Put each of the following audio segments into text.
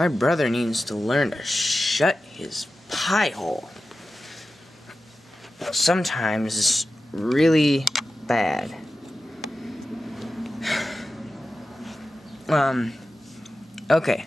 My brother needs to learn to shut his pie hole. Sometimes it's really bad. um, okay.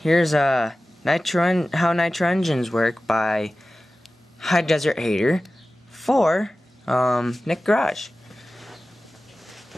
Here's uh, nitro how nitro engines work by High Desert Hater for um, Nick Garage.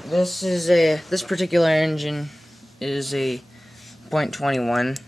This is a this particular engine is a .21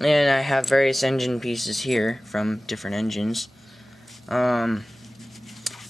and I have various engine pieces here from different engines. Um,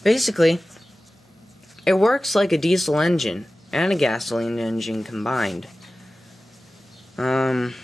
basically, it works like a diesel engine and a gasoline engine combined. Um,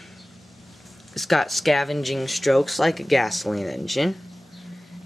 it's got scavenging strokes like a gasoline engine,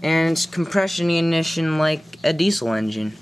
and it's compression ignition like a diesel engine.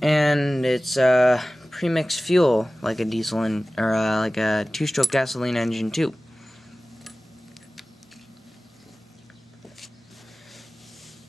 And it's uh, premixed fuel like a diesel en or uh, like a two-stroke gasoline engine too.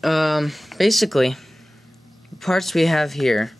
Um, basically, the parts we have here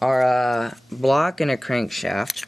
are a block and a crankshaft,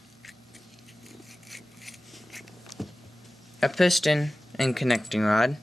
a piston and connecting rod,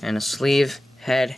and a sleeve, head,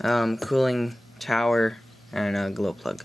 um, cooling tower, and a glow plug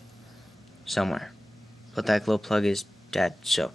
somewhere. But that glow plug is dead, so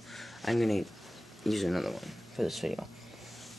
I'm going to use another one for this video.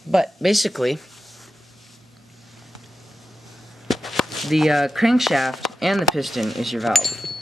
But basically, the uh, crankshaft and the piston is your valve.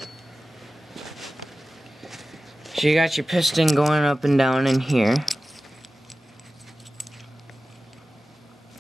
So you got your piston going up and down in here.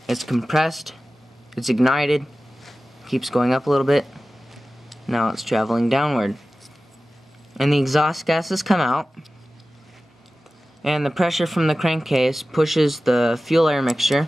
It's compressed, it's ignited, keeps going up a little bit. Now it's traveling downward. And the exhaust gases come out. And the pressure from the crankcase pushes the fuel air mixture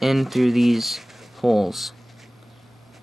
in through these holes.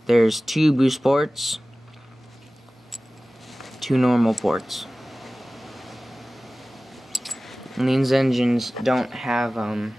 There's two boost ports, two normal ports. And these engines don't have um,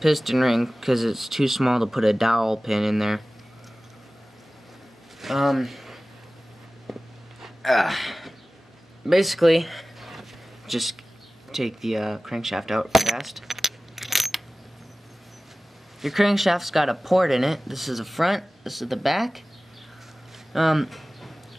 piston ring because it's too small to put a dowel pin in there. Um, uh, basically, just take the uh, crankshaft out fast. Your crankshaft's got a port in it. This is the front, this is the back. Um,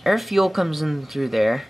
air fuel comes in through there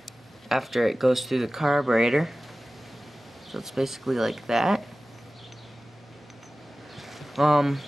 after it goes through the carburetor. So it's basically like that. Um,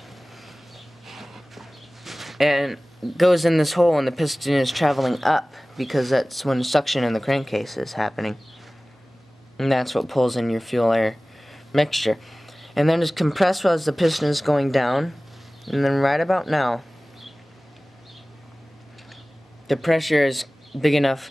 and goes in this hole and the piston is traveling up because that's when suction in the crankcase is happening. And that's what pulls in your fuel air mixture. And then it's compressed as the piston is going down. And then right about now, the pressure is big enough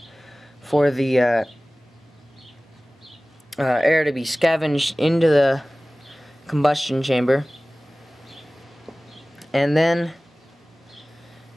for the uh, uh, air to be scavenged into the combustion chamber. And then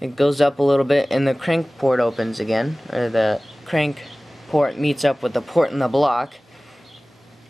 it goes up a little bit and the crank port opens again, or the crank port meets up with the port in the block.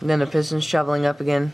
And then the piston's traveling up again,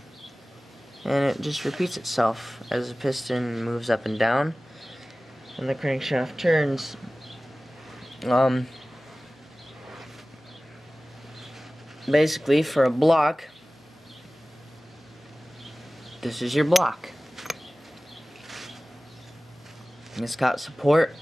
and it just repeats itself as the piston moves up and down, and the crankshaft turns. Um, basically, for a block, this is your block. It's got support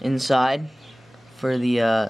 inside for the uh,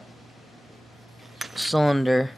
cylinder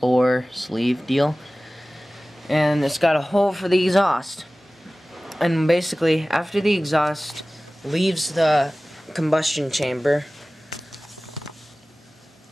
or sleeve deal. And it's got a hole for the exhaust. And basically, after the exhaust leaves the combustion chamber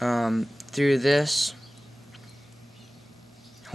um, through this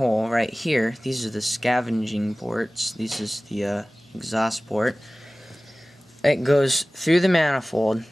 hole right here, these are the scavenging ports. This is the uh, exhaust port. It goes through the manifold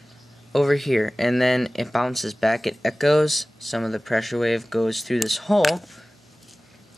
over here and then it bounces back it echoes some of the pressure wave goes through this hole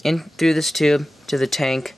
in through this tube to the tank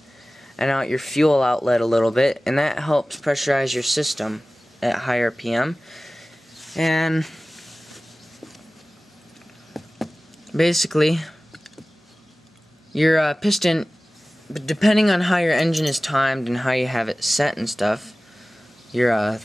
and out your fuel outlet a little bit and that helps pressurize your system at higher PM and basically your uh, piston but depending on how your engine is timed and how you have it set and stuff, your uh,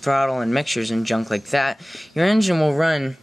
throttle and mixtures and junk like that, your engine will run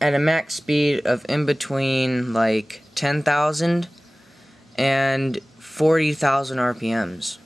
at a max speed of in between like 10,000 and 40,000 RPMs.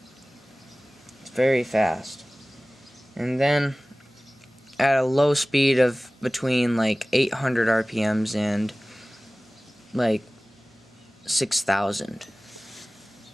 It's very fast. And then at a low speed of between like 800 RPMs and like 6,000.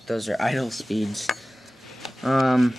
Those are idle speeds. Um,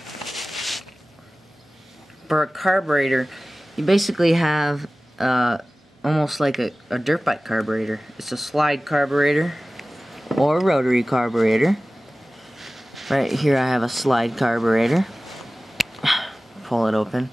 for a carburetor, you basically have uh, almost like a, a dirt bike carburetor. It's a slide carburetor or rotary carburetor. Right here I have a slide carburetor. Pull it open.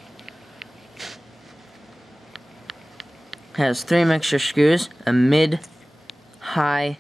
Has three mixture screws, a mid, high,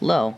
low,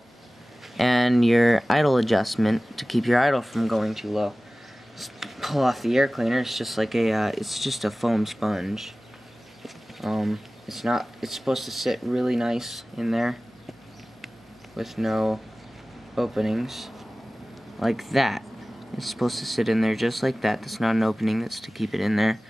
and your idle adjustment to keep your idle from going too low. Just pull off the air cleaner. It's just like a, uh, it's just a foam sponge. Um, it's not, it's supposed to sit really nice in there with no openings like that. It's supposed to sit in there just like that. That's not an opening, that's to keep it in there.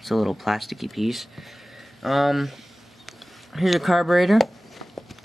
It's a little plasticky piece. Um, here's a carburetor.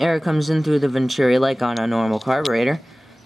Air comes in through the venturi like on a normal carburetor.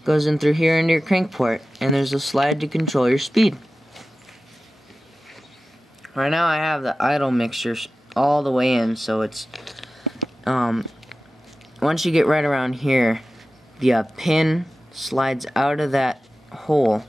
Goes in through here into your crank port, and there's a slide to control your speed. Right now I have the idle mixture all the way in, so it's, um, once you get right around here, the uh, pin slides out of that hole.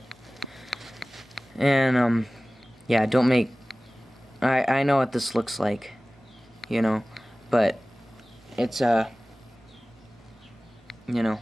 And, um, yeah, don't make, I, I know what this looks like, you know, but it's, uh, you know,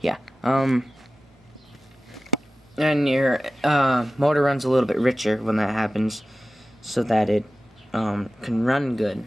yeah, um, and your, uh, motor runs a little bit richer when that happens, so that it, um, can run good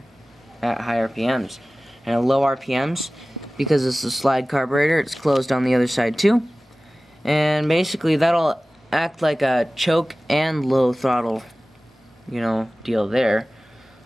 at high RPMs. And at low RPMs, because it's a slide carburetor, it's closed on the other side too. And basically that'll act like a choke and low throttle, you know, deal there.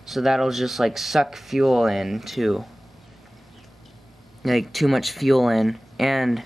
So that'll just like suck fuel in too. Like too much fuel in and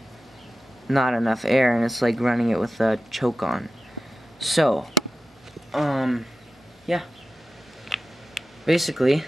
not enough air and it's like running it with a choke on. So, um, yeah. Basically,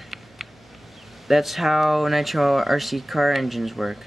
that's how Nitro RC car engines work.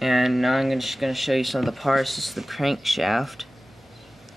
And now I'm just going to show you some of the parts. This is the crankshaft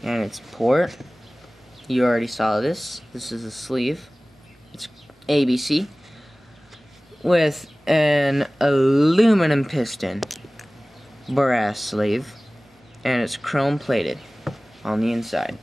and its port. You already saw this. This is the sleeve. It's ABC with an aluminum piston brass sleeve and it's chrome plated on the inside.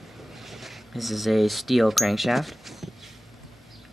This is a steel crankshaft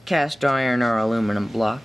cast iron or aluminum block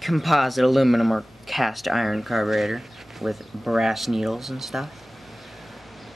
composite aluminum or cast iron carburetor with brass needles and stuff.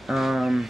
Um,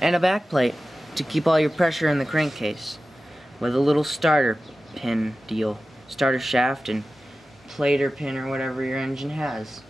and a back plate to keep all your pressure in the crankcase with a little starter pin deal. Starter shaft and plate or pin or whatever your engine has.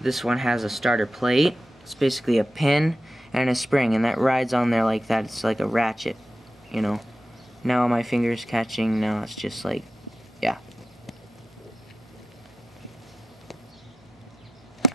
This one has a starter plate. It's basically a pin and a spring and that rides on there like that. It's like a ratchet, you know. Now my finger's catching, now it's just like, yeah,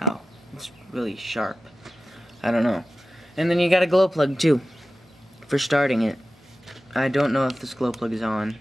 Ow, It's really sharp. I don't know. And then you got a glow plug too for starting it. I don't know if this glow plug is on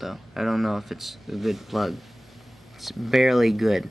though. I don't know if it's a good plug. It's barely good.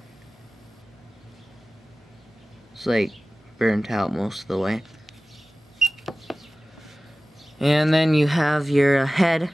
It's like burnt out most of the way. And then you have your uh, head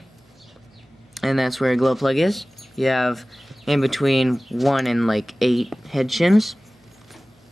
and that's where a glow plug is. You have in between one and like eight head shims.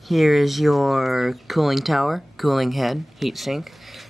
Here is your cooling tower, cooling head, heatsink.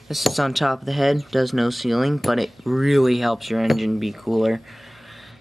This sits on top of the head, does no sealing, but it really helps your engine be cooler.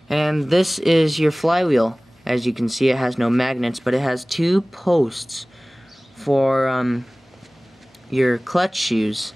And this is your flywheel. As you can see, it has no magnets, but it has two posts for um, your clutch shoes.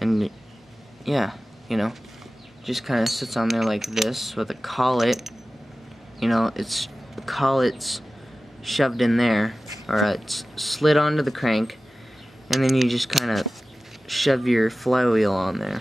And yeah, you know, just kind of sits on there like this with a collet. You know, it's collets shoved in there, or it's slid onto the crank, and then you just kind of shove your flywheel on there.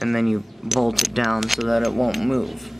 And then you bolt it down so that it won't move.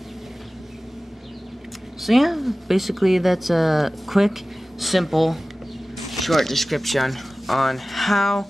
So yeah, basically that's a quick, simple, short description on how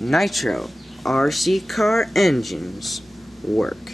Nitro RC car engines work.